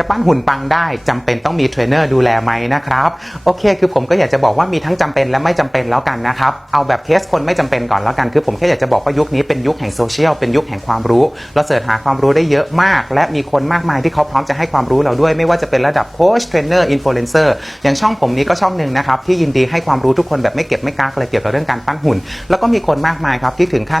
จะปั้นหุ่นปังได้จำเป็นต้องมีเทรนเนอร์ดูแลไหมนะครับโอเค คือผมก็อยากจะบอกว่ามีทั้งจำเป็นและไม่จำเป็นแล้วกันนะครับเอาแบบเคสคนไม่จำเป็นก่อนแล้วกันคือผมแค่อยากจะบอกว่ายุคนี้เป็นยุคแห่งโซเชียลเป็นยุคแห่งความรู้ เราเสิร์ชหาความรู้ได้เยอะมาก และมีคนมากมายที่เขาพร้อมจะให้ความรู้เราด้วย ไม่ว่าจะเป็นระดับโค้ชเทรนเนอร์อินฟลูเอนเซอร์อย่างช่องผมนี้ก็ช่องหนึ่งนะครับที่ยินดีให้ความรู้ทุกคนแบบไม่เก็บไม่กักเลยเกี่ยวกับเรื่องการปั้นหุ่น แล้วก็มีคนมากมายครับที่ถึงขั้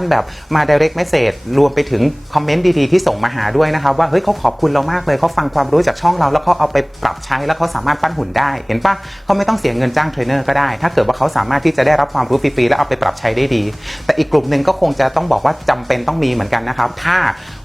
นแบบมา direct message รวมไปถึงคอมเมนต์ดีๆที่ส่งมาหาด้วยนะครับว่าเฮ้ยเขาขอบคุณเรามากเลยเขาฟังความรู้จากช่องเราแล้วเขาเอาไปปรับใช้แล้วเขาสามารถปั้นหุ่นได้ เห็นปะเขาไม่ต้องเสียเงินจ้างเทรนเนอร์ก็ได้ ถ้าเกิดว่าเขาสามารถที่จะได้รับความรู้ฟรีๆแล้วเอาไปปรับใช้ได้ดี แต่อีกกลุ่มหนึ่งก็คงจะต้องบอกว่าจำเป็นต้องมีเหมือนกันนะครับ ถ้า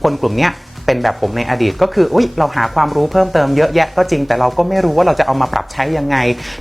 คนกลุ่มเนี้ยเป็นแบบผมในอดีตก็คืออุ้ยเราหาความรู้เพิ่มเติมเยอะแยะก็จริง แต่เราก็ไม่รู้ว่าเราจะเอามาปรับใช้ยังไง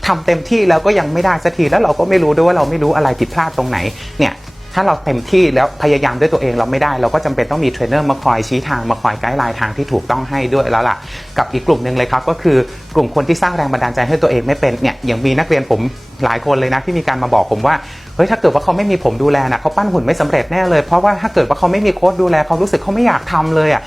ทำเต็มที่แล้วก็ยังไม่ได้สักทีแล้วเราก็ไม่รู้ด้วยว่าเราไม่รู้อะไรผิดพลาดตรงไหนเนี่ย ถ้าเราเต็มที่แล้วพยายามด้วยตัวเองเราไม่ได้ เราก็จำเป็นต้องมีเทรนเนอร์มาคอยชี้ทางมาคอยไกด์ไลน์ทางที่ถูกต้องให้ด้วยแล้วล่ะ กับอีกกลุ่มหนึ่งเลยครับ ก็คือกลุ่มคนที่สร้างแรงบันดาลใจให้ตัวเองไม่เป็นเนี่ยอย่างมีนักเรียนผมหลายคนเลยนะที่มีการมาบอกผมว่าเฮ้ยถ้าเกิดว่าเขาไม่มีผมดูแลนะเขาปั้นหุ่นไม่สำเร็จแน่เลยเพราะว่าถ้าเกิดว่าเขาไม่มีโค้ดดูแลเขารู้สึกเขาไม่อยากทำเลยอะ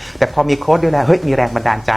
แต่พอมีโค้ดดูแลเฮ้ยมีแรงบันดาลใจ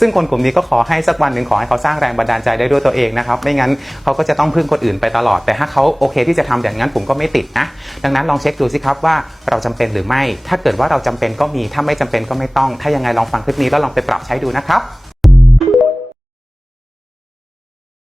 ซึ่งคนกลุ่มนี้ก็ขอให้สักวันหนึ่งขอให้เขาสร้างแรงบันดาลใจได้ด้วยตัวเองนะครับไม่งั้นเขาก็จะต้องพึ่งคนอื่นไปตลอด แต่ถ้าเขาโอเคที่จะทำอย่างนั้นผมก็ไม่ติดนะดังนั้นลองเช็คดูสิครับว่าเราจำเป็นหรือไม่ ถ้าเกิดว่าเราจำเป็นก็มีถ้าไม่จำเป็นก็ไม่ต้อง ถ้ายังไงลองฟังคลิปนี้แล้วลองไปปรับใช้ดูนะครับ